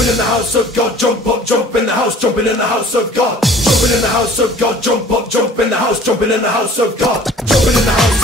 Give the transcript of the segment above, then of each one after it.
Jumping in the house of God, jump up, jump in the house, jumping in the house of God. Jumping in the house of God, jump up, jump in the house, jumping in the house of God. Jumping in the house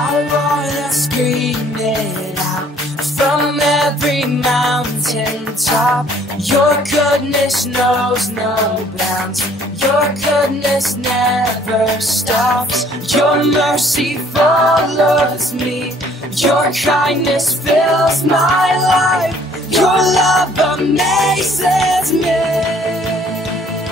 I wanna scream it out from every mountain top. Your goodness knows no bounds. Your goodness never stops. Your mercy follows me. Your kindness fills my life. Your love amazes me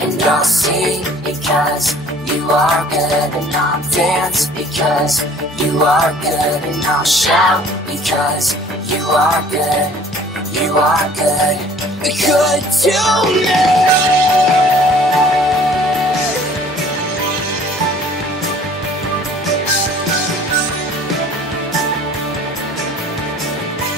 and I'll sing because you are good, and I'll dance because you are good, and I'll shout because you are good, you are good, good to me.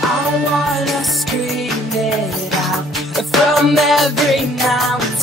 I wanna scream it out from every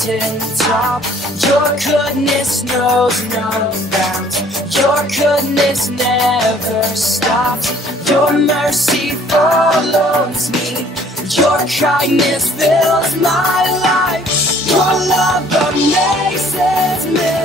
mountain top. Your goodness knows no bounds. Your goodness never stops. Your mercy follows me. Your kindness fills my life. Your love amazes me.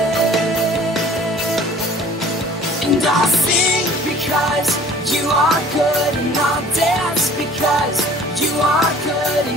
And I'll sing because you are good,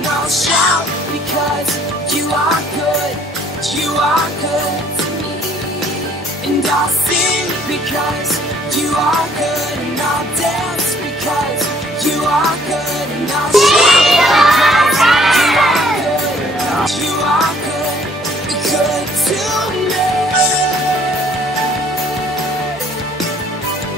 and I'll shout because you are good, you are good to me. And I'll sing because you are good, and I'll dance because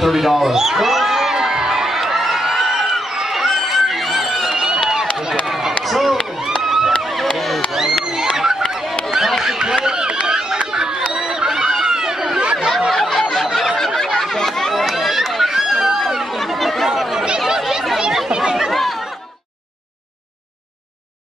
$130.